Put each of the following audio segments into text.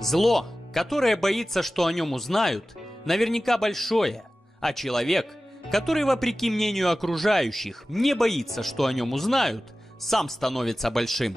Зло, которое боится, что о нем узнают, наверняка большое, а человек, который, вопреки мнению окружающих, не боится, что о нем узнают, сам становится большим.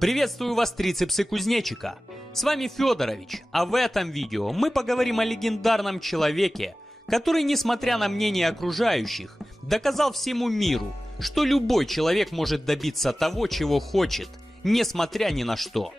Приветствую вас, трицепсы кузнечика. С вами Федорович, а в этом видео мы поговорим о легендарном человеке, который, несмотря на мнение окружающих, доказал всему миру, что любой человек может добиться того, чего хочет, несмотря ни на что.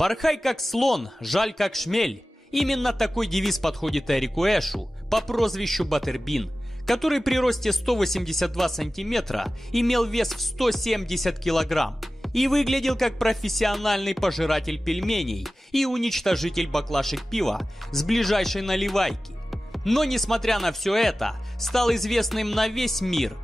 Порхай как слон, жаль как шмель. Именно такой девиз подходит Эрику Эшу по прозвищу Баттербин, который при росте 182 сантиметра имел вес в 170 килограмм и выглядел как профессиональный пожиратель пельменей и уничтожитель баклашек пива с ближайшей наливайки. Но несмотря на все это, стал известным на весь мир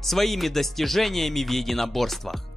своими достижениями в единоборствах.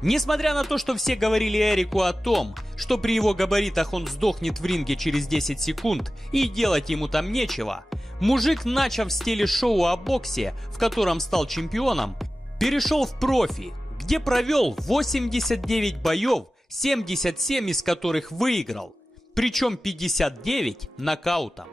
Несмотря на то, что все говорили Эрику о том, что при его габаритах он сдохнет в ринге через 10 секунд и делать ему там нечего, мужик, начав в стиле шоу о боксе, в котором стал чемпионом, перешел в профи, где провел 89 боев, 77 из которых выиграл, причем 59 нокаутом.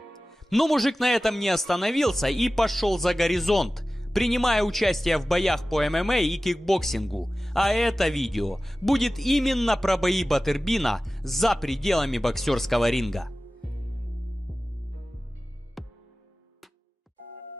Но мужик на этом не остановился и пошел за горизонт, принимая участие в боях по ММА и кикбоксингу. А это видео будет именно про бои Баттербина за пределами боксерского ринга.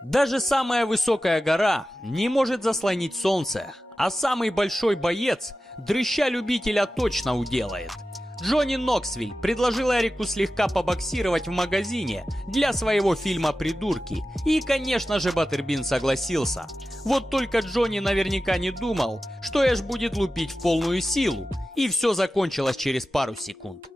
Даже самая высокая гора не может заслонить солнце, а самый большой боец дрыща любителя точно уделает. Джонни Ноксвиль предложил Эрику слегка побоксировать в магазине для своего фильма «Придурки», и, конечно же, Баттербин согласился. Вот только Джонни наверняка не думал, что Эш будет лупить в полную силу, и все закончилось через пару секунд.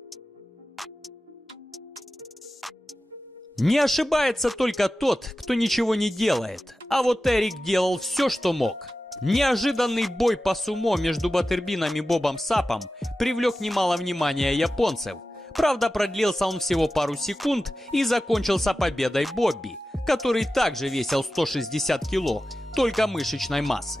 Не ошибается только тот, кто ничего не делает, а вот Эрик делал все, что мог. Неожиданный бой по сумо между Баттербином и Бобом Сапом привлек немало внимания японцев. Правда, продлился он всего пару секунд и закончился победой Бобби, который также весил 160 кило, только мышечной массы.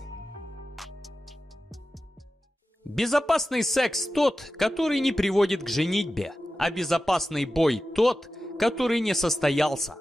Безопасный секс тот, который не приводит к женитьбе, а безопасный бой тот, который не состоялся.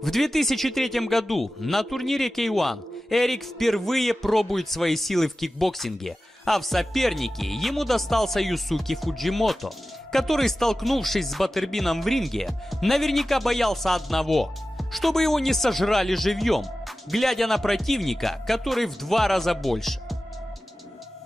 В 2003 году на турнире K1 Эрик впервые пробует свои силы в кикбоксинге, а в сопернике ему достался Юсуки Фуджимото, который, столкнувшись с Баттербином в ринге, наверняка боялся одного, чтобы его не сожрали живьем, глядя на противника, который в два раза больше.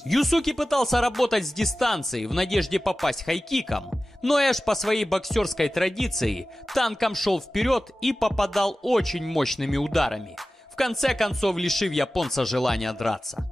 Юсуки пытался работать с дистанции в надежде попасть хайкиком, но Эш по своей боксерской традиции танком шел вперед и попадал очень мощными ударами – в конце концов лишив японца желания драться.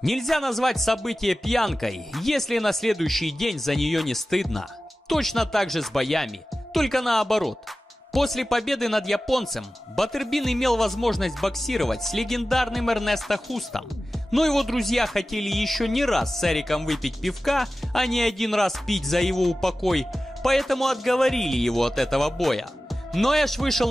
Нельзя назвать событие пьянкой, если на следующий день за нее не стыдно. Точно так же с боями, только наоборот. После победы над японцем Баттербин имел возможность боксировать с легендарным Эрнесто Хустом, но его друзья хотели еще не раз с Эриком выпить пивка, а не один раз пить за его упокой, поэтому отговорили его от этого боя. Но Эш вышел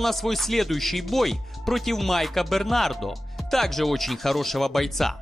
на свой следующий бой против Майка Бернардо, также очень хорошего бойца.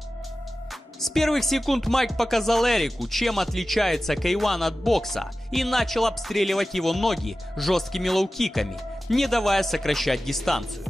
С первых секунд Майк показал Эрику, чем отличается K1 от бокса, и начал обстреливать его ноги жесткими лоу-киками, не давая сокращать дистанцию.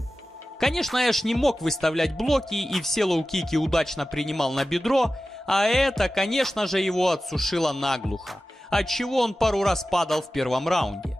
Конечно, Эш не мог выставлять блоки и все лоу-кики удачно принимал на бедро, а это, конечно же, его отсушило наглухо отчего он пару раз падал в первом раунде.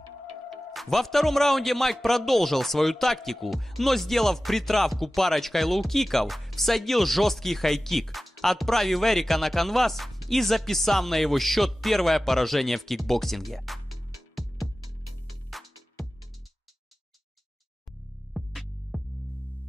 Во втором раунде Майк продолжил свою тактику, но сделав притравку парочкой лоу-киков, всадил жесткий хай-кик, отправив Эрика на канвас и записав на его счет первое поражение в кикбоксинге.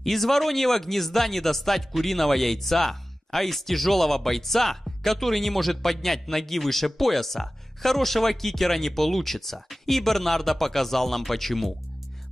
Из вороньего гнезда не достать куриного яйца, а из тяжелого бойца, который не может поднять ноги выше пояса, хорошего кикера не получится, и Бернардо показал нам почему.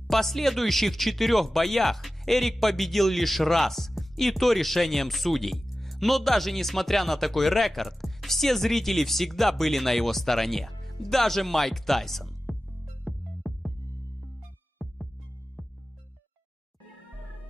В последующих четырех боях Эрик победил лишь раз, и то решением судей. Но даже несмотря на такой рекорд, все зрители всегда были на его стороне, даже Майк Тайсон.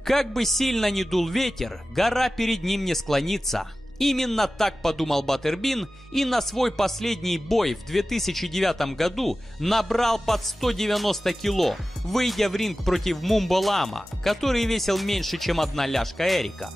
Как бы сильно ни дул ветер, гора перед ним не склонится, Именно так подумал Баттербин и на свой последний бой в 2009 году набрал под 190 кило, выйдя в ринг против Мун Бо Лама, который весил меньше, чем одна ляжка Эрика.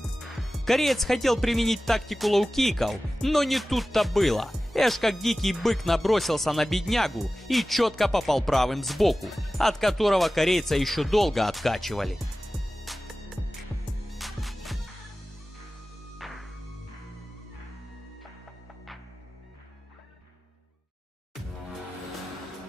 Кореец хотел применить тактику лоу-киков, но не тут-то было. Эш как дикий бык набросился на беднягу и четко попал правым сбоку, от которого корейца еще долго откачивали.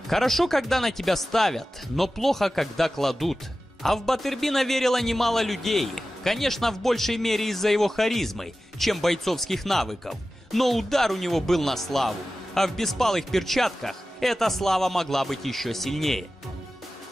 Хорошо, когда на тебя ставят, но плохо, когда кладут. А в Батербина верило немало людей. Конечно, в большей мере из-за его харизмы, чем бойцовских навыков. Но удар у него был на славу. А в беспалых перчатках эта слава могла быть еще сильнее.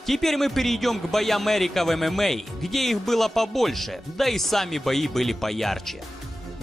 Теперь мы перейдем к боям Эрика в ММА, где их было побольше, да и сами бои были поярче.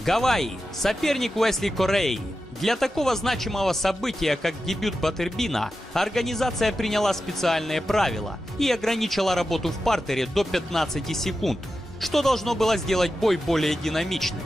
Гавайи. Соперник Уэсли Корей. Для такого значимого события, как дебют Баттербина, организация приняла специальные правила и ограничила работу в партере до 15 секунд, что должно было сделать бой более динамичным.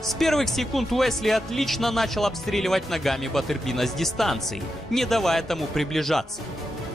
С первых секунд Уэсли отлично начал обстреливать ногами Баттербина с дистанции, не давая тому приближаться.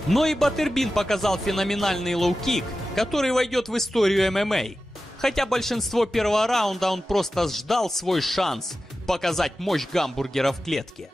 Но и Баттербин показал феноменальный лоу-кик, который войдет в историю ММА. Хотя большинство первого раунда он просто ждал свой шанс – показать мощь гамбургера в клетке.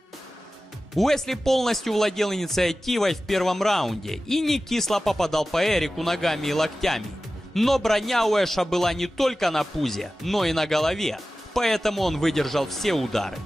Уэсли полностью владел инициативой в первом раунде и не кисло попадал по Эрику ногами и локтями. Но броня у Эша была не только на пузе, но и на голове, поэтому он выдержал все удары.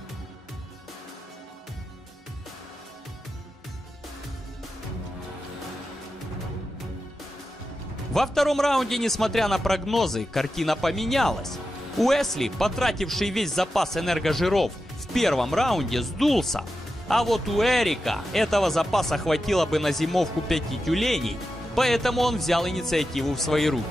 Во втором раунде, несмотря на прогнозы, картина поменялась. Уэсли, потративший весь запас энергожиров в первом раунде, сдулся. А вот у Эрика этого запаса хватило бы на зимовку пяти тюленей, поэтому он взял инициативу в свои руки.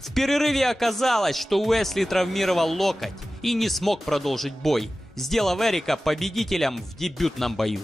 В перерыве оказалось, что Уэсли травмировал локоть и не смог продолжить бой – сделав Эрика победителем в дебютном бою.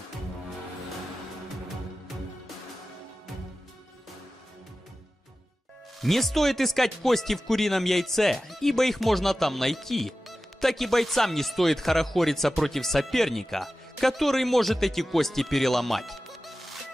Не стоит искать кости в курином яйце, ибо их можно там найти. Так и бойцам не стоит хорохориться против соперника, который может эти кости переломать.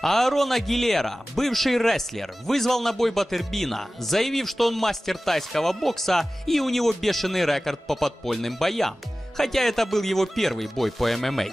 Аарон Агилера, бывший рестлер, вызвал на бой Батербина, заявив, что он мастер тайского бокса и у него бешеный рекорд по подпольным боям – хотя это был его первый бой по ММА.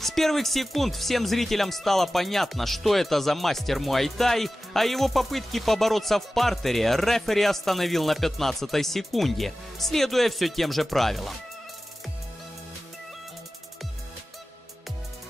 С первых секунд всем зрителям стало понятно, что это за мастер Муайтай, а его попытки побороться в партере рефери остановил на 15 секунде, следуя все тем же правилам.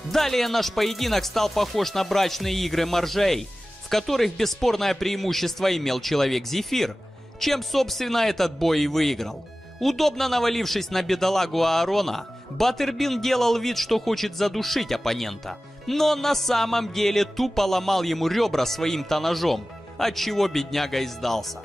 Далее наш поединок стал похож на брачные игры моржей, в которых бесспорное преимущество имел человек-зефир – чем, собственно, этот бой и выиграл. Удобно навалившись на бедолагу Аарона, Баттербин делал вид, что хочет задушить оппонента, но на самом деле тупо ломал ему ребра своим-то ножом, отчего бедняга и сдался.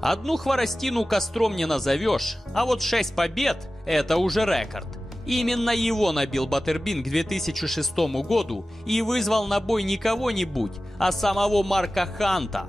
Одну хворостину костром не назовешь, а вот 6 побед – это уже рекорд. Именно его набил Баттербин к 2006 году и вызвал на бой не кого-нибудь, а самого Марка Ханта.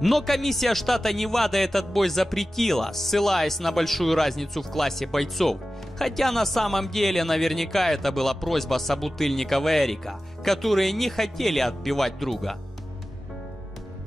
Но комиссия штата Невада этот бой запретила, ссылаясь на большую разницу в классе бойцов. Хотя на самом деле наверняка это была просьба собутыльников Эрика, которые не хотели отбивать друга.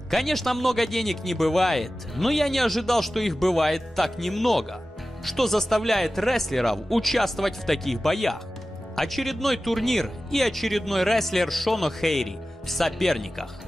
Конечно, много денег не бывает, но я не ожидал, что их бывает так немного что заставляет рестлеров участвовать в таких боях. Очередной турнир и очередной рестлер Шона Хейри в соперниках.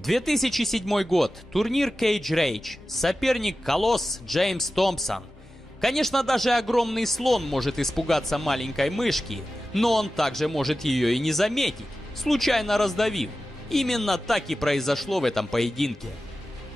«2007 год. Турнир Cage Rage. Соперник Колосс Джеймс Томпсон. Конечно, даже огромный слон может испугаться маленькой мышки, но он также может ее и не заметить, случайно раздавив. Именно так и произошло в этом поединке.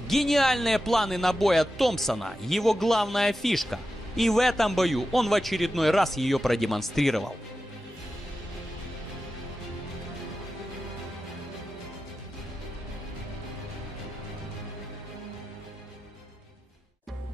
Гениальные планы на бой от Томпсона – его главная фишка. И в этом бою он в очередной раз ее продемонстрировал.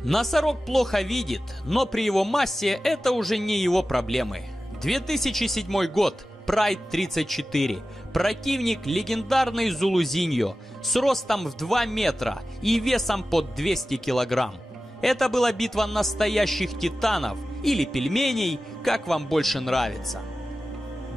Носорог плохо видит, но при его массе это уже не его проблемы. 2007 год, Прайд 34. Противник легендарный Зулузиньо с ростом в 2 метра и весом под 200 килограмм. Это была битва настоящих титанов или пельменей, как вам больше нравится.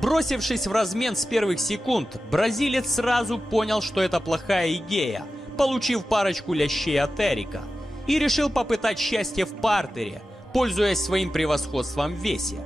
Бросившись в размен с первых секунд, бразилец сразу понял, что это плохая идея, получив парочку лящей от Эрика – и решил попытать счастье в партере, пользуясь своим превосходством в весе.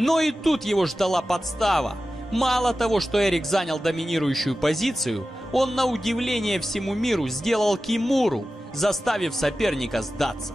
Но и тут его ждала подстава. Мало того, что Эрик занял доминирующую позицию, он на удивление всему миру сделал Кимуру, заставив соперника сдаться.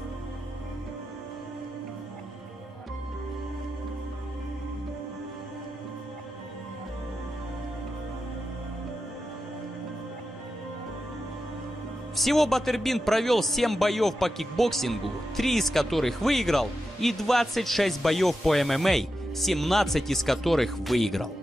Всего Баттербин провел 7 боев по кикбоксингу, 3 из которых выиграл, и 26 боев по ММА, 17 из которых выиграл.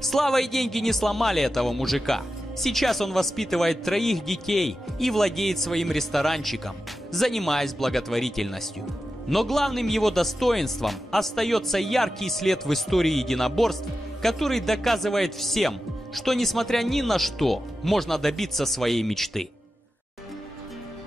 Слава и деньги не сломали этого мужика. Сейчас он воспитывает троих детей и владеет своим ресторанчиком, занимаясь благотворительностью. Но главным его достоинством остается яркий след в истории единоборств, который доказывает всем, что несмотря ни на что, можно добиться своей мечты.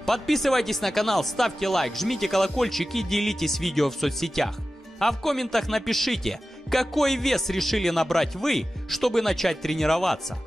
Подписывайтесь на канал, ставьте лайк, жмите колокольчик и делитесь видео в соцсетях. А в комментах напишите, какой вес решили набрать вы, чтобы начать тренироваться.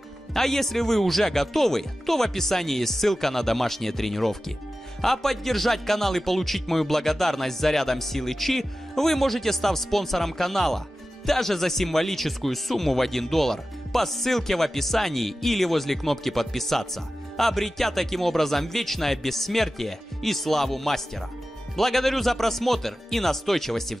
А если вы уже готовы, то в описании есть ссылка на домашние тренировки. А поддержать канал и получить мою благодарность зарядом силы Чи вы можете став спонсором канала, даже за символическую сумму в 1 доллар, по ссылке в описании или возле кнопки подписаться – обретя таким образом вечное бессмертие и славу мастера. Благодарю за просмотр и настойчивости в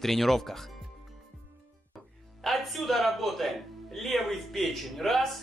тренировках. Отсюда работаем. Левый в печень раз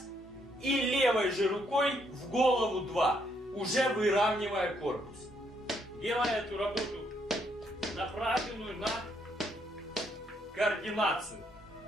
и левой же рукой в голову два, уже выравнивая корпус. Делая эту работу направленную на координацию.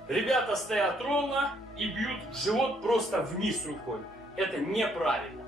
Ребята стоят ровно и бьют живот просто вниз рукой. Это неправильно.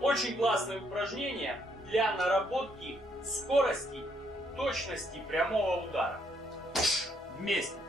Очень классное упражнение для наработки скорости, точности прямого удара. Вместе.